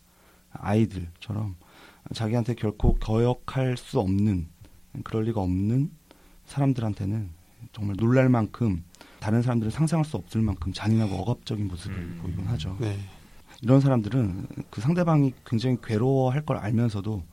아이들처럼 자기한테 결코 거역할 수 없는 그럴 리가 없는 사람들한테는 정말 놀랄 만큼 다른 사람들은 상상할 수 없을 만큼 잔인하고 억압적인 모습을 음. 보이곤 하죠. 네. 이런 사람들은 그 상대방이 굉장히 괴로워할 걸 알면서도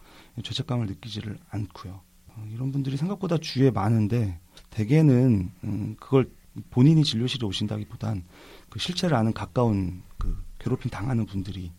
죄책감을 느끼지를 않고요. 어, 이런 분들이 생각보다 주위에 많은데 대개는 음, 그걸 본인이 진료실에 오신다기보단 그 실체를 아는 가까운 그 괴롭힘 당하는 분들이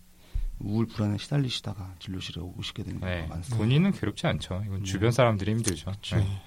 우울 불안에 시달리시다가 진료실에 오시게 되는 경우가 네. 많습니다. 본인은 괴롭지 않죠. 이건 네. 주변 사람들이 힘들죠. 네.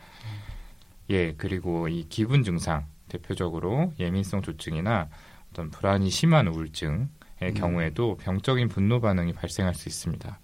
예, 그리고 이 기분 증상 대표적으로 예민성 조증이나 어떤 불안이 심한 우울증의 음. 경우에도 병적인 분노 반응이 발생할 수 있습니다.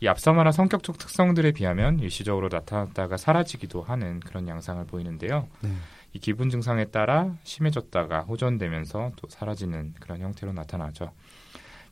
이 앞서 말한 성격적 특성들에 비하면 일시적으로 나타났다가 사라지기도 하는 그런 양상을 보이는데요. 네. 이 기분 증상에 따라 심해졌다가 호전되면서 또 사라지는 그런 형태로 나타나죠.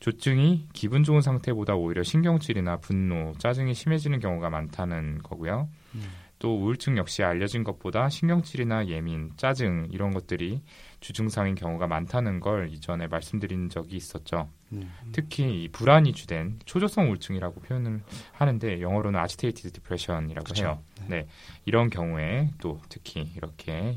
조증이 기분 좋은 상태보다 오히려 신경질이나 분노, 짜증이 심해지는 경우가 많다는 거고요. 음. 또 우울증 역시 알려진 것보다 신경질이나 예민, 짜증 이런 것들이 주증상인 경우가 많다는 걸 이전에 말씀드린 적이 있었죠. 네. 특히 이 불안이 주된 초조성 우울증이라고 표현을 하는데 영어로는 agitated depression이라고 그쵸. 해요. 네. 네. 이런 경우에 또 특히 이렇게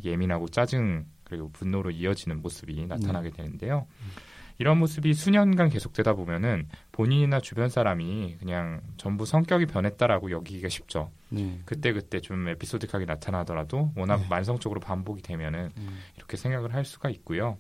예민하고 짜증 그리고 분노로 이어지는 모습이 나타나게 네. 되는데요. 음. 이런 모습이 수년간 계속되다 보면은 본인이나 주변 사람이 그냥 전부 성격이 변했다라고 여기기가 쉽죠. 네. 그때 그때 좀 에피소드하게 나타나더라도 워낙 네. 만성적으로 반복이 되면은 음. 이렇게 생각을 할 수가 있고요.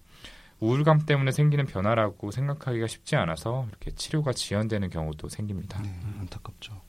우울감 때문에 생기는 변화라고 생각하기가 쉽지 않아서 이렇게 치료가 지연되는 경우도 생깁니다. 네, 안타깝죠.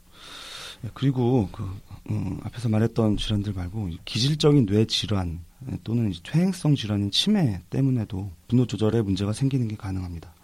예, 그리고 그 음, 앞에서 말했던 질환들 말고 기질적인 뇌 질환 또는 퇴행성 질환인 치매 때문에도 분노 조절에 문제가 생기는 게 가능합니다.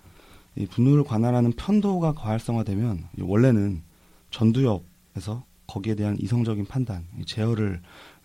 이 분노를 관할하는 편도가 과활성화되면 원래는 전두엽에서 거기에 대한 이성적인 판단, 제어를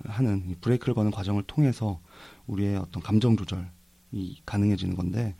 하는 브레이크를 거는 과정을 통해서 우리의 어떤 감정 조절이 가능해지는 건데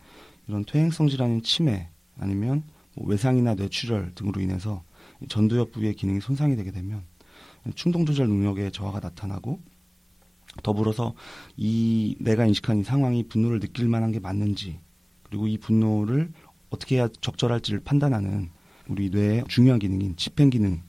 이런 퇴행성 질환인 치매 아니면 뭐 외상이나 뇌출혈 등으로 인해서 전두엽 부위의 기능이 손상이 되게 되면 충동 조절 능력의 저하가 나타나고 더불어서 이 내가 인식한 이 상황이 분노를 느낄 만한 게 맞는지 그리고 이 분노를 어떻게 해야 적절할지를 판단하는 우리 뇌의 중요한 기능인 집행 기능이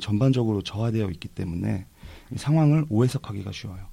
전반적으로 저하되어 있기 때문에 이 상황을 오해석하기가 쉬워요.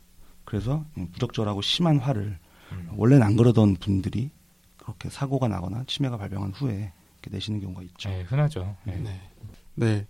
그래서 부적절하고 심한 화를 음. 원래는 안 그러던 분들이 그렇게 사고가 나거나 치매가 발병한 후에 이렇게 내시는 경우가 있죠. 네, 흔하죠. 네. 네. 네.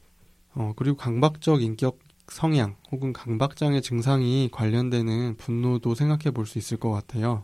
어, 그리고 강박적 인격 성향 혹은 강박장애 증상이 관련되는 분노도 생각해 볼 수 있을 것 같아요.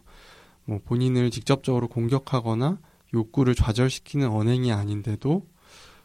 뭐 본인을 직접적으로 공격하거나 욕구를 좌절시키는 언행이 아닌데도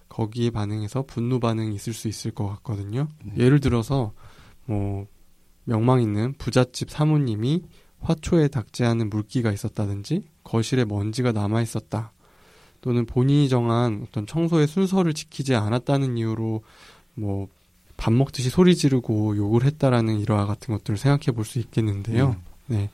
거기에 반응해서 분노 반응이 있을 수 있을 것 같거든요. 네. 예를 들어서 뭐 명망 있는 부잣집 사모님이 화초에 닿지 않은 물기가 있었다든지 거실에 먼지가 남아 있었다. 또는 본인이 정한 어떤 청소의 순서를 지키지 않았다는 이유로 뭐 밥 먹듯이 소리 지르고 욕을 했다라는 일화 같은 것들을 생각해 볼 수 있겠는데요. 음. 네.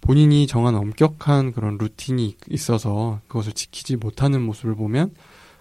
본인이 정한 엄격한 그런 루틴이 있어서 그것을 지키지 못하는 모습을 보면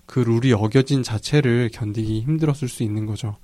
그 룰이 어겨진 자체를 견디기 힘들었을 수 있는 거죠.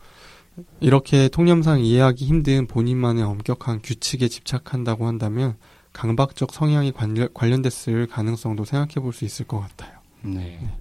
이렇게 통념상 이해하기 힘든 본인만의 엄격한 규칙에 집착한다고 한다면 강박적 성향이 관련, 관련됐을 가능성도 생각해 볼 수 있을 것 같아요. 네. 네.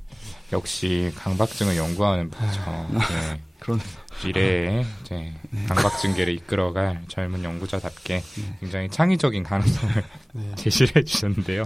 역시 강박증을 연구하는 분이죠. 아. 네. 그런 미래에 이제 네. 강박증계를 이끌어갈 젊은 연구자답게 네. 굉장히 창의적인 가능성을 네. 제시를 해주셨는데요.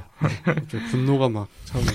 분노가 막 차오르.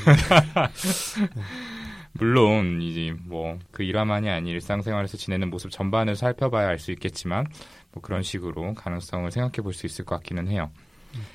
물론 이제 뭐 그 일화만이 아닌 일상생활에서 지내는 모습 전반을 살펴봐야 알 수 있겠지만 뭐 그런 식으로 가능성을 생각해 볼 수 있을 것 같기는 해요.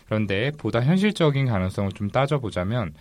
그런데 보다 현실적인 가능성을 좀 따져보자면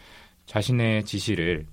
자신의 지시를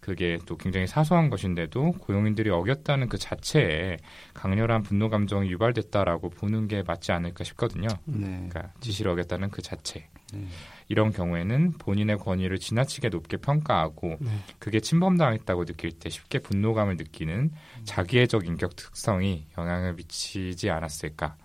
그게 또 굉장히 사소한 것인데도 고용인들이 어겼다는 그 자체에 강렬한 분노 감정이 유발됐다라고 보는 게 맞지 않을까 싶거든요. 네. 그러니까 지시를 어겼다는 그 자체. 네. 이런 경우에는 본인의 권위를 지나치게 높게 평가하고 네. 그게 침범당했다고 느낄 때 쉽게 분노감을 느끼는 자기애적 인격 특성이 영향을 미치지 않았을까.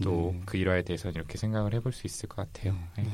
또그 네. 일화에 대해서 이렇게 생각을 해볼 수 있을 것 같아요. 네. 네.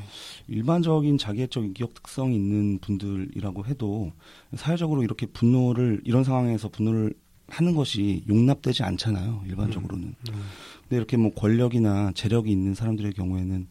일반적인 자기애적 인격 특성이 있는 분들이라고 해도 사회적으로 이렇게 분노를 이런 상황에서 분노를 하는 것이 용납되지 않잖아요. 일반적으로는. 음. 음. 근데 이렇게 뭐 권력이나 재력이 있는 사람들의 경우에는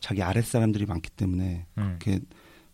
자기 아랫 사람들이 많기 때문에 음. 그렇게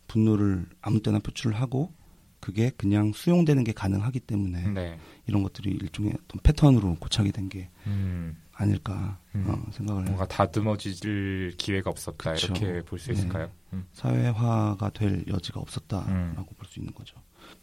분노를 아무 때나 표출을 하고 그게 그냥 수용되는 게 가능하기 때문에 네. 이런 것들이 일종의 어떤 패턴으로 고착이 된게 음. 아닐까 음. 어, 생각을 뭔가 다듬어질 기회가 없었다 그쵸. 이렇게 볼 수 있을까요? 네. 음. 사회화가 될 여지가 없었다라고 음. 볼수 있는 거죠.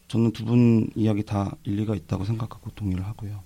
저는 두 분 이야기 다 일리가 있다고 생각하고 동의를 하고요.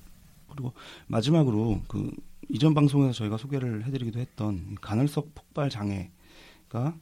그리고 마지막으로 그 이전 방송에서 저희가 소개를 해드리기도 했던 간헐적 폭발 장애가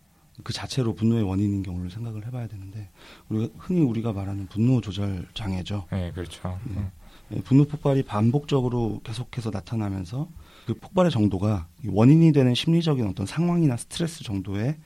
그 자체로 분노의 원인인 경우를 생각을 해봐야 되는데 우리가 흔히 우리가 말하는 분노 조절 장애죠. 네, 그렇죠. 네. 음. 예, 분노 폭발이 반복적으로 계속해서 나타나면서 그 폭발의 정도가 원인이 되는 심리적인 어떤 상황이나 스트레스 정도에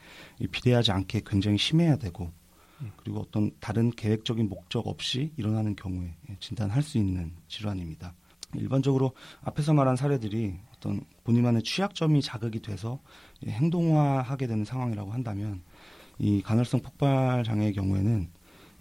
비대하지 않게 굉장히 심해야 되고 음. 그리고 어떤 다른 계획적인 목적 없이 일어나는 경우에 진단할 수 있는 질환입니다. 일반적으로 앞에서 말한 사례들이 어떤 본인만의 취약점이 자극이 돼서 행동화하게 되는 상황이라고 한다면 이 간헐성 폭발 장애의 경우에는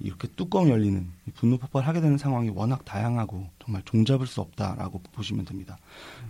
이렇게 뚜껑 열리는 분노 폭발하게 되는 상황이 워낙 다양하고 정말 종잡을 수 없다라고 보시면 됩니다.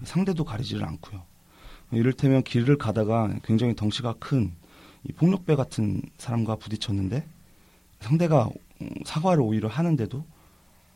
상대도 가리지를 않고요. 이를테면 길을 가다가 굉장히 덩치가 큰 폭력배 같은 사람과 부딪혔는데 상대가 사과를 오히려 하는데도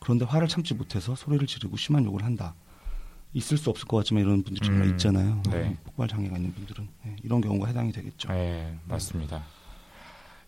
그런데 화를 참지 못해서 소리를 지르고 심한 욕을 한다. 있을 수 없을 것 같지만 이런 분들이 정말 음, 있잖아요. 네. 폭발 장애가 있는 분들은 네, 이런 경우가 해당이 되겠죠. 네, 맞습니다.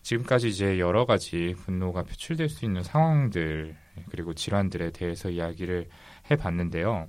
지금까지 이제 여러 가지 분노가 표출될 수 있는 상황들 그리고 질환들에 대해서 이야기를 해봤는데요.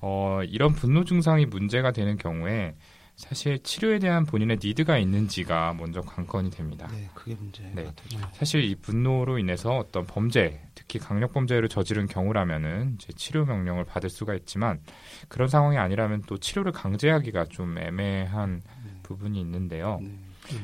어, 이런 분노 증상이 문제가 되는 경우에 사실 치료에 대한 본인의 니드가 있는지가 먼저 관건이 됩니다. 네, 그게 문제 네. 같아요. 사실 이 분노로 인해서 어떤 범죄, 특히 강력 범죄를 저지른 경우라면은 이제 치료 명령을 받을 수가 있지만 그런 상황이 아니라면 또 치료를 강제하기가 좀 애매한 부분이 있는데요. 네.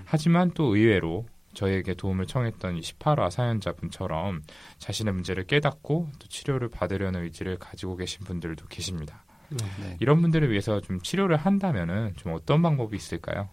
하지만 또 의외로 저에게 도움을 청했던 이 18화 사연자분처럼 자신의 문제를 깨닫고 또 치료를 받으려는 의지를 가지고 계신 분들도 계십니다. 네. 네. 이런 분들을 위해서 좀 치료를 한다면은 좀 어떤 방법이 있을까요?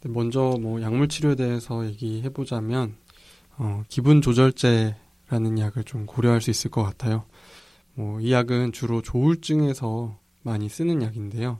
근데 먼저 뭐 약물 치료에 대해서 얘기해 보자면 어, 기분 조절제라는 약을 좀 고려할 수 있을 것 같아요. 뭐 이 약은 주로 조울증에서 많이 쓰는 약인데요.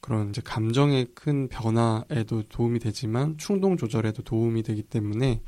그런 이제 감정의 큰 변화에도 도움이 되지만 충동 조절에도 도움이 되기 때문에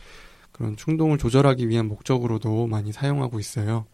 그런 충동을 조절하기 위한 목적으로도 많이 사용하고 있어요.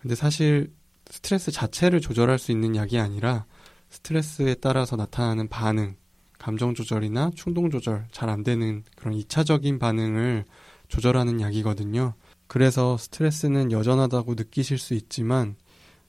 근데 사실 스트레스 자체를 조절할 수 있는 약이 아니라 스트레스에 따라서 나타나는 반응, 감정 조절이나 충동 조절 잘 안 되는 그런 2차적인 반응을 조절하는 약이거든요. 그래서 스트레스는 여전하다고 느끼실 수 있지만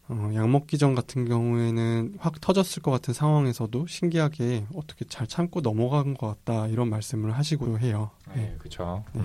어, 약 먹기 전 같은 경우에는 확 터졌을 것 같은 상황에서도 신기하게 어떻게 잘 참고 넘어간 것 같다 이런 말씀을 하시고 해요. 네. 그렇죠. 네.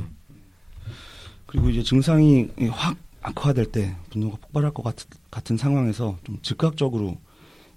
그리고 이제 증상이 확 악화될 때 분노가 폭발할 것 같, 같은 상황에서 좀 즉각적으로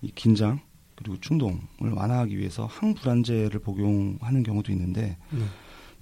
이 긴장 그리고 충동을 완화하기 위해서 항불안제를 복용하는 경우도 있는데 네.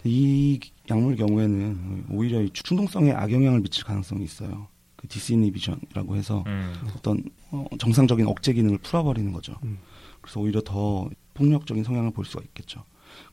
이 약물 경우에는 오히려 이 충동성에 악영향을 미칠 가능성이 있어요. 그 디스이니비전이라고 해서 음, 어떤 어, 정상적인 억제 기능을 풀어버리는 거죠. 음. 그래서 오히려 더 폭력적인 성향을 볼 수가 있겠죠.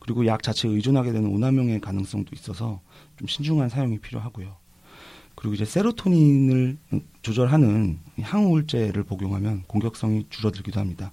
그리고 약 자체에 의존하게 되는 오남용의 가능성도 있어서 좀 신중한 사용이 필요하고요. 그리고 이제 세로토닌을 조절하는 이 항우울제를 복용하면 공격성이 줄어들기도 합니다.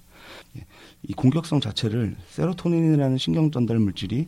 예, 이 공격성 자체를 세로토닌이라는 신경 전달 물질이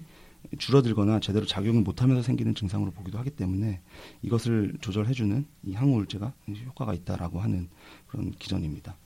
줄어들거나 제대로 작용을 못하면서 생기는 증상으로 보기도 하기 때문에 이것을 조절해주는 이 항우울제가 효과가 있다라고 하는 그런 기전입니다.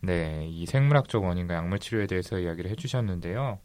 네, 이 생물학적 원인과 약물 치료에 대해서 이야기를 해주셨는데요.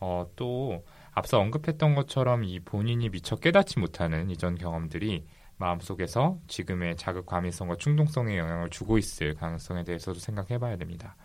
어, 또 앞서 언급했던 것처럼 이 본인이 미처 깨닫지 못하는 이전 경험들이 마음속에서 지금의 자극 과민성과 충동성에 영향을 주고 있을 가능성에 대해서도 생각해 봐야 됩니다.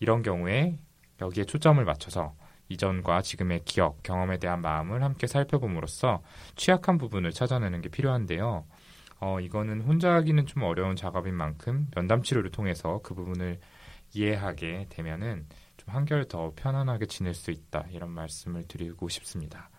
이런 경우에 여기에 초점을 맞춰서 이전과 지금의 기억, 경험에 대한 마음을 함께 살펴봄으로써 취약한 부분을 찾아내는 게 필요한데요. 어, 이거는 혼자 하기는 좀 어려운 작업인 만큼 면담 치료를 통해서 그 부분을 이해하게 되면은 좀 한결 더 편안하게 지낼 수 있다 이런 말씀을 드리고 싶습니다.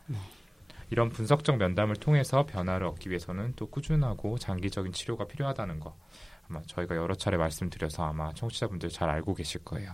이런 분석적 면담을 통해서 변화를 얻기 위해서는 또 꾸준하고 장기적인 치료가 필요하다는 거 아마 저희가 여러 차례 말씀드려서 아마 청취자분들 잘 알고 계실 거예요.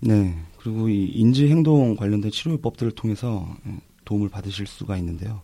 네. 그리고 이 인지 행동 관련된 치료법들을 통해서 음, 도움을 받으실 수가 있는데요.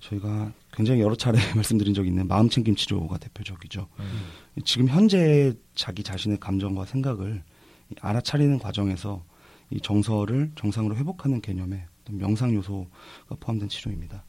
저희가 굉장히 여러 차례 말씀드린 적이 있는 마음 챙김 치료가 대표적이죠. 음. 지금 현재 자기 자신의 감정과 생각을 이 알아차리는 과정에서 이 정서를 정상으로 회복하는 개념의 명상 요소가 포함된 치료입니다.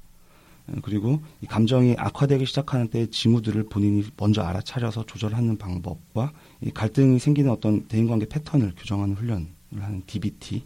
에, 그리고 이 감정이 악화되기 시작하는 때 징후들을 본인이 먼저 알아차려서 조절하는 방법과 이 갈등이 생기는 어떤 대인관계 패턴을 규정하는 훈련을 하는 DBT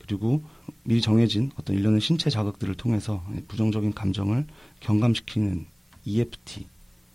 그리고 미리 정해진 어떤 일련의 신체 자극들을 통해서 부정적인 감정을 경감시키는 EFT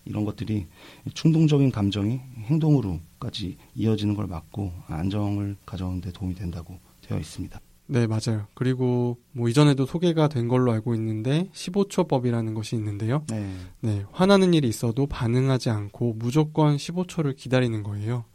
이런 것들이 충동적인 감정이 행동으로까지 이어지는 걸 막고 안정을 가져오는 데 도움이 된다고 되어 있습니다. 네, 맞아요. 그리고 뭐 이전에도 소개가 된 걸로 알고 있는데 15초법이라는 것이 있는데요. 네. 네, 화나는 일이 있어도 반응하지 않고 무조건 15초를 기다리는 거예요.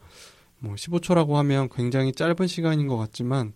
뭐 15초라고 하면 굉장히 짧은 시간인 것 같지만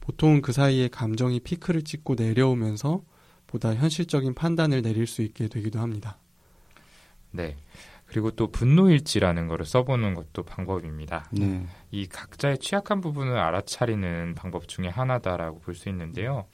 보통은 그 사이에 감정이 피크를 찍고 내려오면서 보다 현실적인 판단을 내릴 수 있게 되기도 합니다. 네. 그리고 또 분노일지라는 거를 써보는 것도 방법입니다. 네. 이 각자의 취약한 부분을 알아차리는 방법 중에 하나다라고 볼 수 있는데요.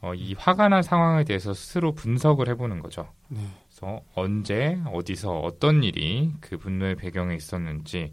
어, 이 화가 난 상황에 대해서 스스로 분석을 해보는 거죠. 네. 그래서 언제 어디서 어떤 일이 그 분노의 배경에 있었는지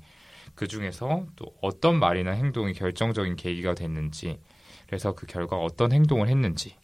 그 중에서 또 어떤 말이나 행동이 결정적인 계기가 됐는지 그래서 그 결과 어떤 행동을 했는지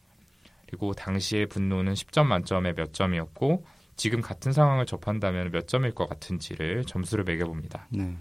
그리고 당시의 분노는 10점 만점에 몇 점이었고 지금 같은 상황을 접한다면 몇 점일 것 같은지를 점수를 매겨봅니다. 네.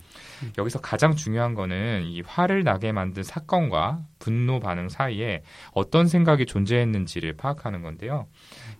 여기서 가장 중요한 거는 이 화를 나게 만든 사건과 분노 반응 사이에 어떤 생각이 존재했는지를 파악하는 건데요.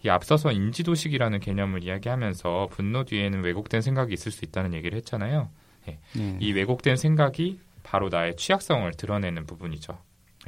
이 앞서서 인지도식이라는 개념을 이야기하면서 분노 뒤에는 왜곡된 생각이 있을 수 있다는 얘기를 했잖아요. 네. 이 왜곡된 생각이 바로 나의 취약성을 드러내는 부분이죠.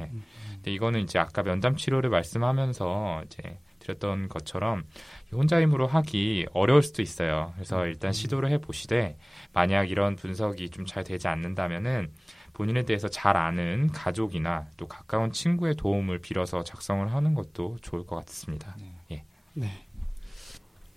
네. 근데 이거는 이제 아까 면담 치료를 말씀하면서 이제 드렸던 것처럼 혼자 힘으로 하기 어려울 수도 있어요. 그래서 일단 시도를 해 보시되 만약 이런 분석이 좀 잘 되지 않는다면은 본인에 대해서 잘 아는 가족이나 또 가까운 친구의 도움을 빌어서 작성을 하는 것도 좋을 것 같습니다. 예. 네.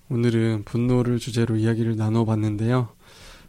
오늘은 분노를 주제로 이야기를 나눠봤는데요.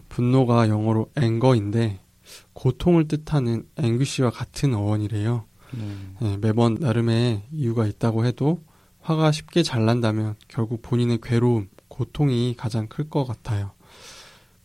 분노가 영어로 앵거인데 고통을 뜻하는 앵귀시와 같은 어원이래요. 네. 네, 매번 나름의 이유가 있다고 해도 화가 쉽게 잘 난다면 결국 본인의 괴로움, 고통이 가장 클 것 같아요.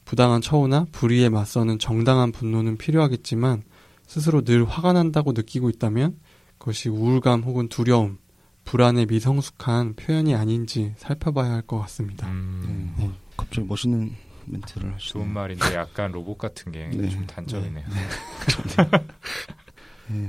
부당한 처우나 불의에 맞서는 정당한 분노는 필요하겠지만 스스로 늘 화가 난다고 느끼고 있다면 그것이 우울감 혹은 두려움, 불안의 미성숙한 표현이 아닌지 살펴봐야 할 것 같습니다. 음, 네. 갑자기 멋있는 멘트를 하시네요. 좋은 말인데 약간 로봇 같은 게좀 네. 단점이네요. 네.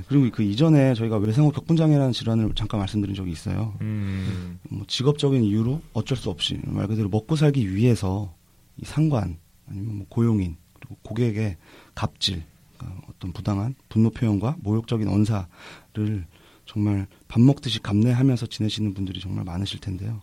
그리고 그 이전에 저희가 외상후 격분장애라는 질환을 잠깐 말씀드린 적이 있어요. 음, 뭐 직업적인 이유로 어쩔 수 없이 말 그대로 먹고 살기 위해서 이 상관 아니면 뭐 고용인 그리고 고객의 갑질 그러니까 어떤 부당한 분노 표현과 모욕적인 언사를 정말 밥 먹듯이 감내하면서 지내시는 분들이 정말 많으실 텐데요.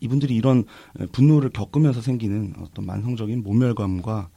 이분들이 이런 분노를 겪으면서 생기는 어떤 만성적인 모멸감과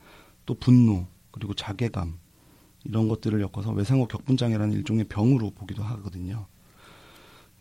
또 분노 그리고 자괴감 이런 것들을 엮어서 외상후 격분장애라는 일종의 병으로 보기도 하거든요.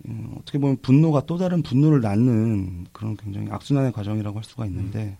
음, 어떻게 보면 분노가 또 다른 분노를 낳는 그런 굉장히 악순환의 과정이라고 할 수가 있는데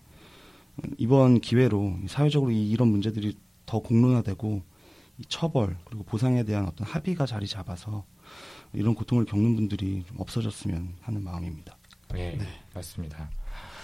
음, 이번 기회로 사회적으로 이, 이런 문제들이 더 공론화되고 이 처벌 그리고 보상에 대한 어떤 합의가 자리 잡아서 이런 고통을 겪는 분들이 좀 없어졌으면 하는 마음입니다. 예, 맞습니다.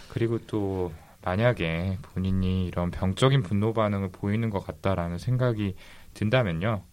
그리고 또 만약에 본인이 이런 병적인 분노 반응을 보이는 것 같다라는 생각이 든다면요,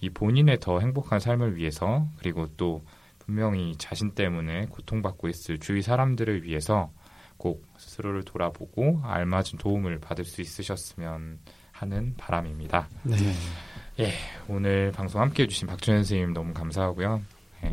이 본인의 더 행복한 삶을 위해서 그리고 또 분명히 자신 때문에 고통받고 있을 주위 사람들을 위해서 꼭 스스로를 돌아보고 알맞은 도움을 받을 수 있으셨으면 하는 바람입니다. 네. 오늘 방송 함께 해주신 박준현 선생님 너무 감사하고요.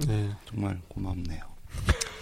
네. 정말 고맙네요.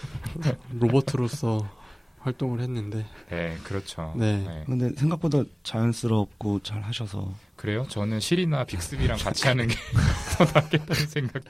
로봇으로서 활동을 했는데 네, 그렇죠. 네. 근데 생각보다 자연스럽고 잘 하셔서 그래요? 저는 실이나 빅스비랑 같이 하는 게 더 낫겠다는 생각도.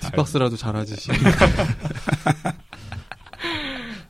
뒷박스라도 잘하지. 씨.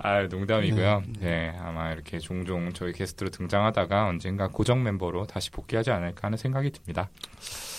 아, 농담이고요. 네, 아마 이렇게 종종 저희 게스트로 등장하다가 언젠가 고정 멤버로 다시 복귀하지 않을까 하는 생각이 듭니다.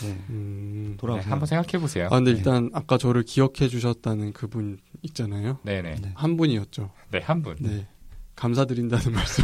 네, 음. 네, 돌아오세요. 한번 생각해 보세요. 아 근데 일단 아까 저를 기억해 주셨다는 그분 있잖아요. 네, 네, 네. 한 분이었죠. 네, 한 분. 네. 감사드린다는 말씀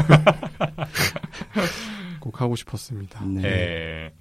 꼭 하고 싶었습니다. 네. 네.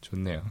좋네요.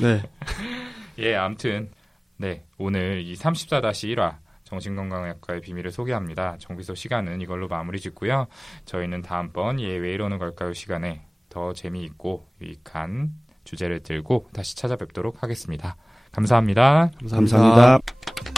네. 예, 아무튼 네, 오늘 이 34-1화 정신건강의학과의 비밀을 소개합니다. 정비소 시간은 이걸로 마무리 짓고요. 저희는 다음번 예, 왜 이러는 걸까요 시간에 더 재미있고 유익한 주제를 들고 다시 찾아뵙도록 하겠습니다. 감사합니다. 감사합니다. 감사합니다.